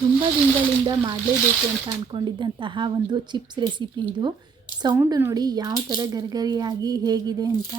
ತುಂಬ ದಿನಗಳಿಂದ ಮಾಡಲೇಬೇಕು ಅಂತ ಅಂದ್ಕೊಂಡಿದ್ದಂತಹ ಒಂದು ಚಿಪ್ಸ್ ರೆಸಿಪಿ ಇದು. ಸೌಂಡು ನೋಡಿ ಯಾವ ಥರ ಗರಿಗರಿಯಾಗಿ ಹೇಗಿದೆ ಅಂತ.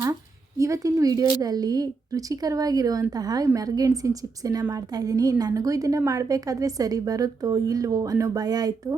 ಇವತ್ತಿನ ವಿಡಿಯೋದಲ್ಲಿ ರುಚಿಕರವಾಗಿರುವಂತಹ ಮೆರಗೆಣಸಿನ ಚಿಪ್ಸನ್ನು ಮಾಡ್ತಾಯಿದ್ದೀನಿ ನನಗೂ ಇದನ್ನು ಮಾಡಬೇಕಾದ್ರೆ ಸರಿ ಬರುತ್ತೋ ಇಲ್ವೋ ಅನ್ನೋ ಭಯ ಆಯಿತು.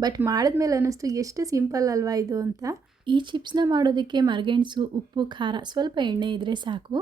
ಬಟ್ ಮಾಡಿದ್ಮೇಲೆ ಅನ್ನಿಸ್ತು ಎಷ್ಟು ಸಿಂಪಲ್ ಅಲ್ವಾ ಇದು ಅಂತ. ಈ ಚಿಪ್ಸ್ನ ಮಾಡೋದಕ್ಕೆ ಮರಗೆಣಸು, ಉಪ್ಪು, ಖಾರ ಸ್ವಲ್ಪ ಎಣ್ಣೆ ಇದ್ದರೆ ಸಾಕು.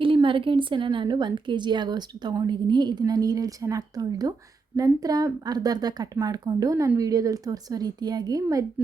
ಇಲ್ಲಿ ಮರಗೆಣಸನ್ನು ನಾನು ಒಂದು ಕೆ ಜಿ ಆಗೋಷ್ಟು ತೊಗೊಂಡಿದ್ದೀನಿ. ಇದನ್ನು ನೀರಲ್ಲಿ ಚೆನ್ನಾಗಿ ತೊಳೆದು ನಂತರ ಅರ್ಧ ಅರ್ಧ ಕಟ್ ಮಾಡಿಕೊಂಡು ನಾನು ವೀಡಿಯೋದಲ್ಲಿ ತೋರಿಸೋ ರೀತಿಯಾಗಿ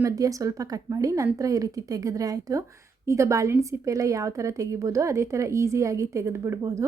ಮಧ್ಯ ಸ್ವಲ್ಪ ಕಟ್ ಮಾಡಿ ನಂತರ ಈ ರೀತಿ ತೆಗೆದ್ರೆ ಆಯಿತು. ಈಗ ಬಾಳೆಹಣ್ಣು ಸಿಪ್ಪೆ ಎಲ್ಲ ಯಾವ ಥರ ತೆಗಿಬೋದು, ಅದೇ ಥರ ಈಸಿಯಾಗಿ ತೆಗೆದು ಬಿಡ್ಬೋದು.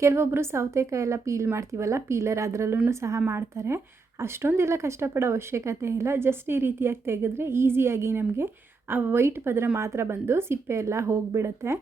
ಕೆಲವೊಬ್ಬರು ಸೌತೆಕಾಯಿ ಎಲ್ಲ ಪೀಲ್ ಮಾಡ್ತೀವಲ್ಲ ಪೀಲರ್ ಅದರಲ್ಲೂ ಸಹ ಮಾಡ್ತಾರೆ. ಅಷ್ಟೊಂದೆಲ್ಲ ಕಷ್ಟಪಡೋ ಅವಶ್ಯಕತೆ ಇಲ್ಲ ಜಸ್ಟ್ ಈ ರೀತಿಯಾಗಿ ತೆಗೆದ್ರೆ ಈಸಿಯಾಗಿ ನಮಗೆ ಆ ವೈಟ್ ಪದರ ಮಾತ್ರ ಬಂದು ಸಿಪ್ಪೆ ಎಲ್ಲ ಹೋಗಿಬಿಡುತ್ತೆ.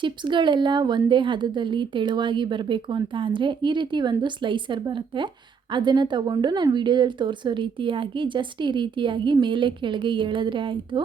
ಚಿಪ್ಸ್ಗಳೆಲ್ಲ ಒಂದೇ ಹದದಲ್ಲಿ ತೆಳುವಾಗಿ ಬರಬೇಕು ಅಂತ ಅಂದರೆ ಈ ರೀತಿ ಒಂದು ಸ್ಲೈಸರ್ ಬರುತ್ತೆ. ಅದನ್ನು ತಗೊಂಡು ನಾನು ವಿಡಿಯೋದಲ್ಲಿ ತೋರಿಸೋ ರೀತಿಯಾಗಿ, ಜಸ್ಟ್ ಈ ರೀತಿಯಾಗಿ ಮೇಲೆ ಕೆಳಗೆ ಎಳೆದ್ರೆ ಆಯಿತು.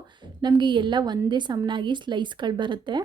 ನಮಗೆ ಎಲ್ಲ ಒಂದೇ ಸಮನಾಗಿ ಸ್ಲೈಸ್ಗಳು ಬರುತ್ತೆ.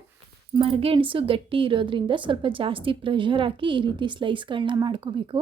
ಮರಗೆಣಸು ಗಟ್ಟಿ ಇರೋದ್ರಿಂದ ಸ್ವಲ್ಪ ಜಾಸ್ತಿ ಪ್ರೆಷರ್ ಹಾಕಿ ಈ ರೀತಿ ಸ್ಲೈಸ್ಗಳನ್ನ ಮಾಡ್ಕೋಬೇಕು.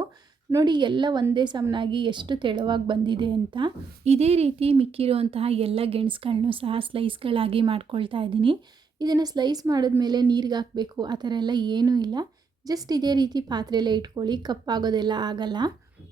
ನೋಡಿ, ಎಲ್ಲ ಒಂದೇ ಸಮನಾಗಿ ಎಷ್ಟು ತೆಳುವಾಗಿ ಬಂದಿದೆ ಅಂತ. ಇದೇ ರೀತಿ ಮಿಕ್ಕಿರುವಂತಹ ಎಲ್ಲ ಗೆಣಸುಗಳನ್ನೂ ಸಹ ಸ್ಲೈಸ್ಗಳಾಗಿ ಮಾಡ್ಕೊಳ್ತಾ ಇದ್ದೀನಿ. ಇದನ್ನು ಸ್ಲೈಸ್ ಮಾಡಿದ್ಮೇಲೆ ನೀರಿಗೆ ಹಾಕಬೇಕು, ಆ ಥರ ಎಲ್ಲ ಏನೂ ಇಲ್ಲ. ಜಸ್ಟ್ ಇದೇ ರೀತಿ ಪಾತ್ರೆಯಲ್ಲೇ ಇಟ್ಕೊಳ್ಳಿ, ಕಪ್ಪಾಗೋದೆಲ್ಲ ಆಗಲ್ಲ.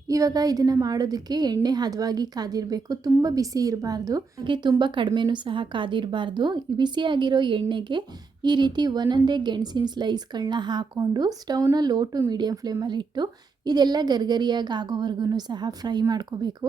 ಇವಾಗ ಇದನ್ನು ಮಾಡೋದಕ್ಕೆ ಎಣ್ಣೆ ಹದವಾಗಿ ಕಾದಿರಬೇಕು, ತುಂಬ ಬಿಸಿ ಇರಬಾರ್ದು. ಹಾಗೆ ತುಂಬ ಕಡಿಮೆನೂ ಸಹ ಕಾದಿರಬಾರ್ದು. ಬಿಸಿಯಾಗಿರೋ ಎಣ್ಣೆಗೆ ಈ ರೀತಿ ಒಂದೊಂದೇ ಗೆಣಸಿನ ಸ್ಲೈಸ್ಗಳನ್ನ ಹಾಕ್ಕೊಂಡು ಸ್ಟವ್ನ ಲೋ ಟು ಮೀಡಿಯಮ್ ಫ್ಲೇಮಲ್ಲಿಟ್ಟು ಇದೆಲ್ಲ ಗರ್ಗರಿಯಾಗಿ ಆಗೋವರೆಗೂ ಸಹ ಫ್ರೈ ಮಾಡ್ಕೋಬೇಕು.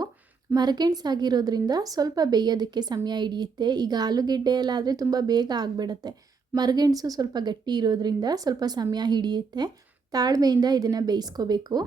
ಮರಗೆಣ್ಸು ಆಗಿರೋದ್ರಿಂದ ಸ್ವಲ್ಪ ಬೇಯೋದಕ್ಕೆ ಸಮಯ ಹಿಡಿಯುತ್ತೆ. ಈಗ ಆಲೂಗೆಡ್ಡೆಯಲ್ಲಾದರೆ ತುಂಬ ಬೇಗ ಆಗಿಬಿಡುತ್ತೆ. ಮರಗೆಣಸು ಸ್ವಲ್ಪ ಗಟ್ಟಿ ಇರೋದ್ರಿಂದ ಸ್ವಲ್ಪ ಸಮಯ ಹಿಡಿಯುತ್ತೆ. ತಾಳ್ಮೆಯಿಂದ ಇದನ್ನು ಬೇಯಿಸ್ಕೋಬೇಕು.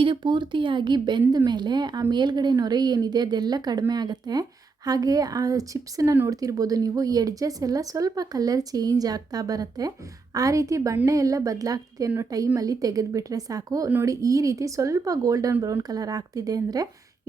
ಇದು ಪೂರ್ತಿಯಾಗಿ ಬೆಂದ ಮೇಲೆ ಆ ಮೇಲ್ಗಡೆ ನೊರೆ ಏನಿದೆ ಅದೆಲ್ಲ ಕಡಿಮೆ ಆಗುತ್ತೆ. ಹಾಗೆ ಆ ಚಿಪ್ಸನ್ನು ನೋಡ್ತಿರ್ಬೋದು ನೀವು ಎಡ್ಜಸ್ ಎಲ್ಲ ಸ್ವಲ್ಪ ಕಲರ್ ಚೇಂಜ್ ಆಗ್ತಾ ಬರುತ್ತೆ. ಆ ರೀತಿ ಬಣ್ಣ ಎಲ್ಲ ಬದಲಾಗ್ತಿದೆ ಅನ್ನೋ ಟೈಮಲ್ಲಿ ತೆಗೆದುಬಿಟ್ರೆ ಸಾಕು. ನೋಡಿ, ಈ ರೀತಿ ಸ್ವಲ್ಪ ಗೋಲ್ಡನ್ ಬ್ರೌನ್ ಕಲರ್ ಆಗ್ತಿದೆ ಅಂದರೆ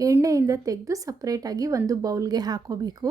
ಎಣ್ಣೆಯಿಂದ ತೆಗೆದು ಸಪ್ರೇಟಾಗಿ ಒಂದು ಬೌಲ್ಗೆ ಹಾಕೋಬೇಕು.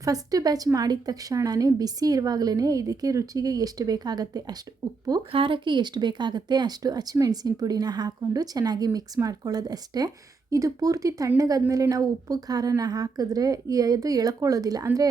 ಫಸ್ಟ್ ಬ್ಯಾಚ್ ಮಾಡಿದ ತಕ್ಷಣವೇ ಬಿಸಿ ಇರುವಾಗಲೇ ಇದಕ್ಕೆ ರುಚಿಗೆ ಎಷ್ಟು ಬೇಕಾಗುತ್ತೆ ಅಷ್ಟು ಉಪ್ಪು, ಖಾರಕ್ಕೆ ಎಷ್ಟು ಬೇಕಾಗುತ್ತೆ ಅಷ್ಟು ಹಚ್ಚಿಮೆಣಸಿನ ಪುಡಿನ ಹಾಕ್ಕೊಂಡು ಚೆನ್ನಾಗಿ ಮಿಕ್ಸ್ ಮಾಡ್ಕೊಳ್ಳೋದು ಅಷ್ಟೇ ಇದು ಪೂರ್ತಿ ತಣ್ಣಗಾದ್ಮೇಲೆ ನಾವು ಉಪ್ಪು, ಖಾರನ ಹಾಕಿದ್ರೆ ಅದು ಎಳ್ಕೊಳ್ಳೋದಿಲ್ಲ. ಅಂದರೆ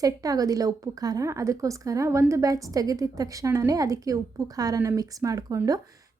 ಸೆಟ್ ಆಗೋದಿಲ್ಲ ಉಪ್ಪು, ಖಾರ. ಅದಕ್ಕೋಸ್ಕರ ಒಂದು ಬ್ಯಾಚ್ ತೆಗೆದಿದ ತಕ್ಷಣವೇ ಅದಕ್ಕೆ ಉಪ್ಪು, ಖಾರನ ಮಿಕ್ಸ್ ಮಾಡಿಕೊಂಡು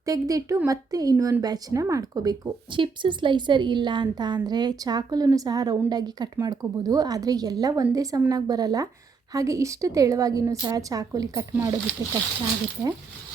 ತೆಗೆದಿಟ್ಟು ಮತ್ತೆ ಇನ್ನೊಂದು ಬ್ಯಾಚನ್ನ ಮಾಡ್ಕೋಬೇಕು. ಚಿಪ್ಸ್ ಸ್ಲೈಸರ್ ಇಲ್ಲ ಅಂತ ಅಂದರೆ ಚಾಕುಲೂ ಸಹ ರೌಂಡಾಗಿ ಕಟ್ ಮಾಡ್ಕೋಬೋದು. ಆದರೆ ಎಲ್ಲ ಒಂದೇ ಸಮನಾಗಿ ಬರಲ್ಲ. ಹಾಗೆ ಇಷ್ಟು ತೆಳುವಾಗಿನೂ ಸಹ ಚಾಕುಲಿ ಕಟ್ ಮಾಡೋದಕ್ಕೆ ಕಷ್ಟ ಆಗುತ್ತೆ.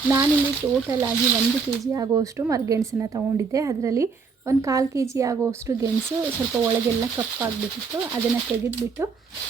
ನಾನಿಲ್ಲಿ ಟೋಟಲ್ ಆಗಿ ಒಂದು ಕೆ ಜಿ ಆಗೋಷ್ಟು ಮರಗೆಣಸನ್ನು ತೊಗೊಂಡಿದ್ದೆ. ಅದರಲ್ಲಿ ಒಂದು ಕಾಲು ಕೆ ಜಿ ಆಗೋಷ್ಟು ಗೆಣಸು ಸ್ವಲ್ಪ ಒಳಗೆಲ್ಲ ಕಪ್ಪಾಗಿಬಿಟ್ಟಿತ್ತು, ಅದನ್ನು ತೆಗೆದುಬಿಟ್ಟು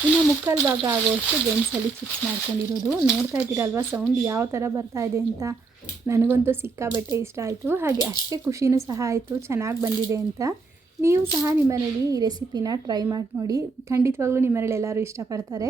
ಇನ್ನು ಮುಕ್ಕಾಲು ಭಾಗ ಆಗೋಷ್ಟು ಗೆಣಸಲ್ಲಿ ಚಿಪ್ಸ್ ಮಾಡ್ಕೊಂಡಿರೋದು. ನೋಡ್ತಾ ಇದ್ದೀರಲ್ವ ಸೌಂಡ್ ಯಾವ ಥರ ಬರ್ತಾ ಇದೆ ಅಂತ? ನನಗಂತೂ ಸಿಕ್ಕಾಬಟ್ಟೆ ಇಷ್ಟ ಆಯಿತು. ಹಾಗೆ ಅಷ್ಟೇ ಖುಷಿನೂ ಸಹ ಆಯಿತು, ಚೆನ್ನಾಗಿ ಬಂದಿದೆ ಅಂತ. ನೀವು ಸಹ ನಿಮ್ಮನೇಲಿ ಈ ರೆಸಿಪಿನ ಟ್ರೈ ಮಾಡಿ ನೋಡಿ. ಖಂಡಿತವಾಗ್ಲೂ ನಿಮ್ಮನೇಲಿ ಎಲ್ಲರೂ ಇಷ್ಟಪಡ್ತಾರೆ.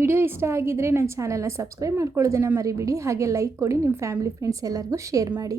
ವಿಡಿಯೋ ಇಷ್ಟ ಆಗಿದ್ದರೆ ನನ್ನ ಚಾನಲ್ನ ಸಬ್ಸ್ಕ್ರೈಬ್ ಮಾಡ್ಕೊಳ್ಳೋದನ್ನು ಮರಿಬಿಡಿ. ಹಾಗೆ ಲೈಕ್ ಕೊಡಿ, ನಿಮ್ಮ ಫ್ಯಾಮಿಲಿ ಫ್ರೆಂಡ್ಸ್ ಎಲ್ಲರಿಗೂ ಶೇರ್ ಮಾಡಿ.